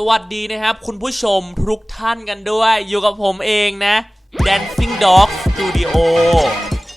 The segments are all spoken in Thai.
สวัสดีนะครับ คุณผู้ชมทุกท่านกันด้วย อยู่กับผมเองนะ Dancing Dog Studio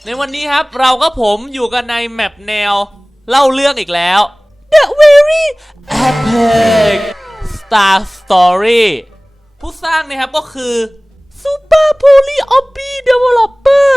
ในวันนี้ครับเราก็ผมอยู่กันในแมปแนว เล่าเรื่องอีกแล้ว The Very Epic Star Story ผู้สร้างนะครับก็คือ Super Poly Obby Developer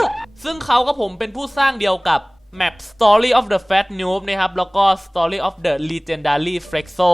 ซึ่งเขากับผมเป็นผู้สร้างเดียวกับ Map Story of the Fat Noob นะครับ แล้วก็ Story of the Legendary Flexo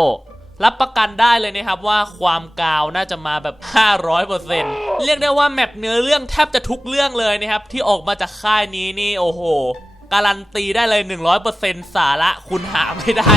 รับประกันได้เลยนะครับว่าความกาวน่าจะมาแบบ 500%เรียกได้ว่าแมปเนื้อเรื่องแทบจะทุกเรื่องเลยนะครับ ที่ออกมาจากค่ายนี้นี่โอ้โห การันตีได้เลย 100%สาระคุณหาไม่ได้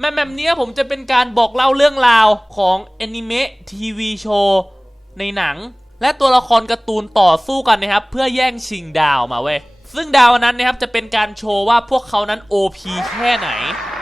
แมปแบบนี้ผมจะเป็นการบอกเล่าเรื่องราวของแอนิเมะทีวีโชว์ในหนัง และตัวละครการ์ตูนต่อสู้กันนะครับ เพื่อแย่งชิงดาวมาเว้ยซึ่งดาวนั้นนะครับจะเป็นการโชว์ว่าพวกเขานั้น OP แค่ไหน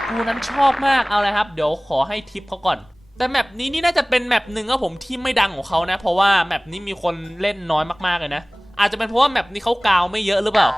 กูนั้นชอบมากเอาเลยครับ เดี๋ยวขอให้ทิปเขาก่อน แต่แมปนี้นี่น่าจะเป็นแมปหนึ่งครับผมที่ไม่ดังของเขานะ เพราะว่าแมปนี้มีคนเล่นน้อยมากๆเลยนะ อาจจะเป็นเพราะว่าแมปนี้เขากาวไม่เยอะหรือเปล่า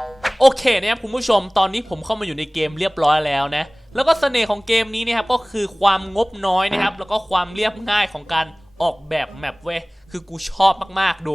โอเคนะครับคุณผู้ชมตอนนี้ผมเข้ามาอยู่ในเกมเรียบร้อยแล้วนะ แล้วก็เสน่ห์ของเกมนี้นะครับก็คือความงบน้อยนะครับ แล้วก็ความเรียบง่ายของการออกแบบแมปเว้ยคือกูชอบมากๆดู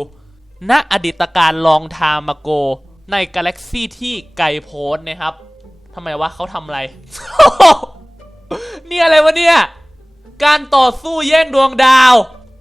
ณอดีตการลองทามาโก ในกาแล็กซี่ที่ไกลโพ้นนะครับทำไมวะเขาทำอะไร เนี่ยอะไรวะเนี่ย การต่อสู้แย่งดวงดาว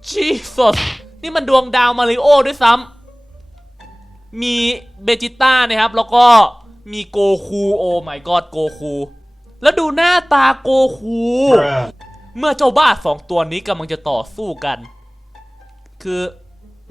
ชีสดนี่มันดวงดาวมาริโอด้วยซ้ำมีเบจิต้านะครับ แล้วก็มีโกคูโอ้ my god โกคูแล้วดูหน้าตาโกคูเมื่อเจ้าบ้าสองตัวนี้กำลังจะต่อสู้กัน คือ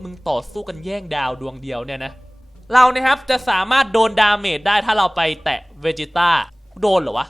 มึงต่อสู้กันแย่งดาวดวงเดียวเนี่ยนะ เรานะครับจะสามารถโดนดาเมจได้ถ้าเราไปแตะเวจิต้าโดนเหรอวะ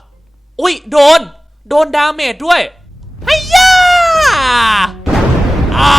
อุ้ยโดน โดนดาเมจด้วยไอ้ย่าอ่า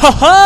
ฮ่าฮ่า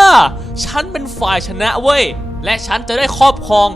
ฉันเป็นฝ่ายชนะเว้ย และฉันจะได้ครอบครอง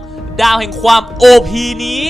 ดาวแห่งความ OP นี้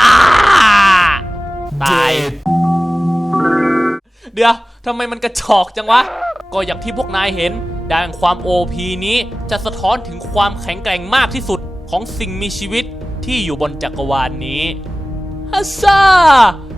อ่าตาย เดี๋ยวทำไมมันกระจอกจังวะ ก็อย่างที่พวกนายเห็น ดาวแห่งความ OP นี้จะสะท้อนถึงความแข็งแกร่งมากที่สุดของสิ่งมีชีวิตที่อยู่บนจักรวาลนนี้ ฮัสซา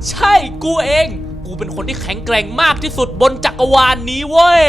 ใช่กูเอง กูเป็นคนที่แข็งแกร่งมากที่สุดบนจักรวาลนนี้เว้ย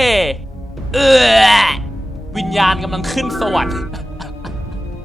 เออวิญญาณกำลังขึ้นสวรรค์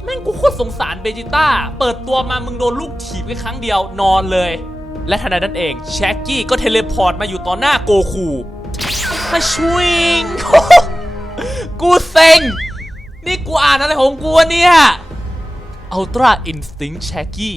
แม่งกูโคตรสงสารเบจิต้า เปิดตัวมามึงโดนลูกถีบแค่ครั้งเดียวนอนเลย และทันใดนั้นเองแชกกี้ก็เทเลพอร์ตมาอยู่ต่อหน้าโกคูมาชวิง กูเซ็ง นี่กูอ่านอะไรของกูวะเนี่ย Ultra Instinct Shaggy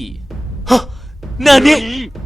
ฮะ นนี่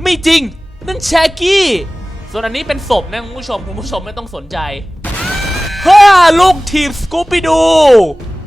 ไม่จริง นั่นแชกกี้ ส่วนอันนี้เป็นศพนะคุณผู้ชมคุณผู้ชมไม่ต้องสนใจฮ่าลูกทีมสกูปิดู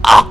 ออก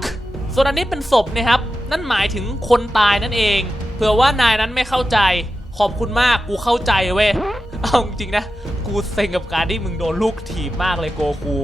ส่วนอันนี้เป็นศพนะครับ นั่นหมายถึงคนตายนั่นเอง เผื่อว่านายนั้นไม่เข้าใจ ขอบคุณมากกูเข้าใจเว้ยเอาจริงนะ กูเซ็งกับการที่มึงโดนลูกถีบมากเลยโกคู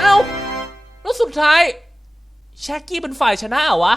เอ้าแล้วสุดท้ายแชกกี้เป็นฝ่ายชนะเหรอวะ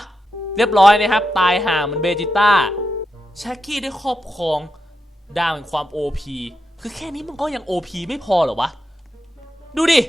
เรียบร้อยนะครับ ตายห่างเหมันเบจิต้า ชกกี้ได้ครอบครองดาวแห่งความ OP คือแค่นี้มันก็ยัง OP ไม่พอเหรอวะ ดูดิ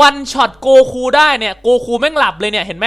วันช็อตโกคูได้เนี่ย โกคูแม่งหลับเลยเนี่ย เห็นไหม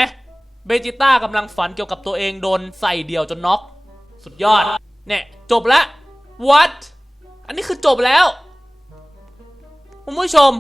เบจิต้ากำลังฝันเกี่ยวกับตัวเองโดนใส่เดี่ยวจนน็อกสุดยอด เนี่ย จบแล้ว what อันนี้คือจบแล้วคุณผู้ชม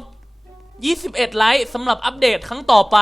21 ไลค์สำหรับอัปเดตครั้งต่อไป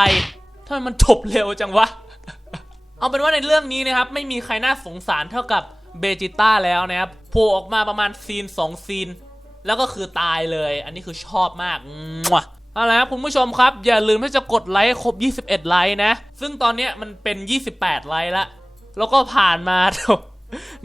ทำไมมันจบเร็วจังวะ เอาเป็นว่าในเรื่องนี้นะครับ ไม่มีใครน่าสงสารเท่ากับ เบจิต้าแล้วนะครับโผล่ออกมาประมาณซีน 2 ซีน แล้วก็คือตายเลย อันนี้คือชอบมากมั่วเอาละครับคุณผู้ชมครับ อย่าลืมที่จะกดไลค์ครบ 21 ไลค์นะ ซึ่งตอนนี้มันเป็น 28 ไลค์ละ แล้วก็ผ่านมา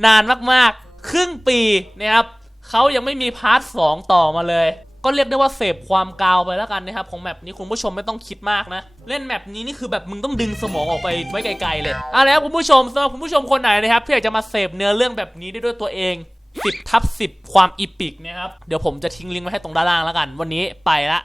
นานมากๆ ครึ่งปีนะครับเขายังไม่มีพาร์ท 2 ต่อมาเลย ก็เรียกได้ว่าเสพความกาวไปแล้วกันนะครับของแมปนี้คุณผู้ชมไม่ต้องคิดมากนะ เล่นแมปนี้นี่คือแบบมึงต้องดึงสมองออกไปไว้ไกลๆเลยเอาแล้วคุณผู้ชมสำหรับคุณผู้ชมคนไหนนะครับที่อยากจะมาเสพเนื้อเรื่องแบบนี้ได้ด้วยตัวเอง10ทับ10 ความอีปิกนะครับ เดี๋ยวผมจะทิ้งลิงก์ไว้ให้ตรงด้านล่างแล้วกัน วันนี้ไปละ